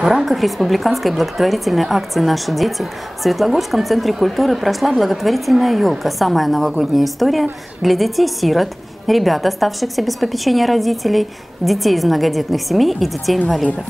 В рамках республиканской благотворительной акции «Наши дети» в Светлогорском центре культуры прошла благотворительная елка «Самая новогодняя история» для детей-сирот, ребят, оставшихся без попечения родителей, детей из многодетных семей и детей-инвалидов.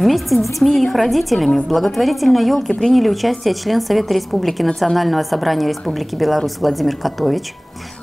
Вместе с детьми и их родителями в благотворительной елке приняли участие член Совета Республики Национального собрания Республики Беларусь Владимир Котович,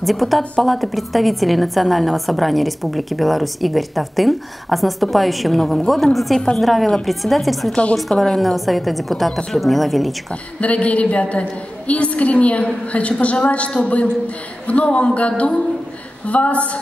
депутат Палаты представителей Национального собрания Республики Беларусь Игорь Тавтын, а с наступающим Новым годом детей поздравила председатель Светлогорского районного совета депутатов Людмила Величко. Дорогие ребята, искренне хочу пожелать, чтобы в новом году вас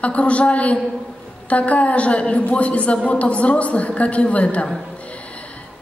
окружали такая же любовь и забота взрослых, как и в этом.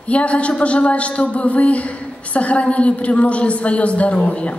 Я хочу пожелать, чтобы вы сохранили и приумножили свое здоровье,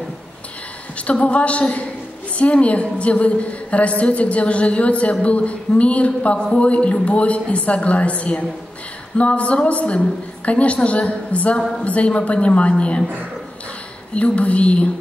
чтобы в ваших семьях, где вы растете, где вы живете, был мир, покой, любовь и согласие. Ну а взрослым, конечно же, вза взаимопонимание, любви,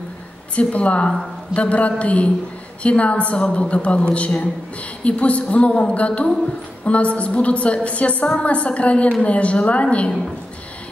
тепла, доброты, финансового благополучия. И пусть в новом году у нас сбудутся все самые сокровенные желания,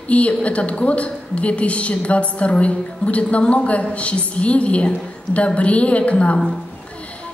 и этот год, 2022, будет намного счастливее, добрее к нам.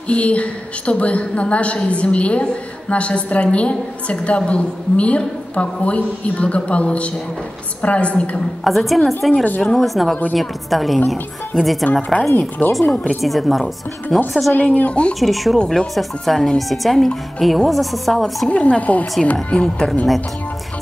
И чтобы на нашей земле, нашей стране всегда был мир, покой и благополучие. С праздником! А затем на сцене развернулось новогоднее представление. К детям на праздник должен был прийти Дед Мороз. Но, к сожалению, он чересчур увлекся социальными сетями, и его засосала всемирная паутина – интернет.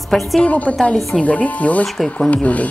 Спасти его пытались Снеговик, Елочка и Конь Юлий.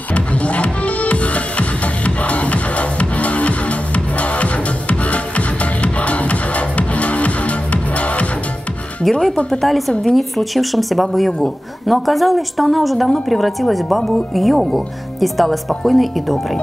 Герои попытались обвинить в случившемся бабу Йогу, но оказалось, что она уже давно превратилась в бабу Йогу и стала спокойной и доброй.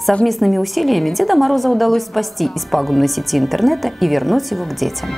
Совместными усилиями Деда Мороза удалось спасти из пагубной сети интернета и вернуть его к детям.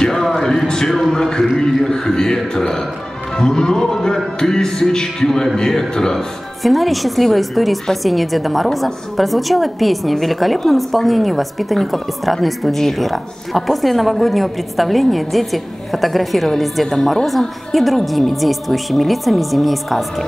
Я летел на крыльях ветра много тысяч километров – в финале счастливой истории спасения Деда Мороза прозвучала песня в великолепном исполнении воспитанников эстрадной студии «Лира». А после новогоднего представления дети фотографировались с Дедом Морозом и другими действующими лицами зимней сказки.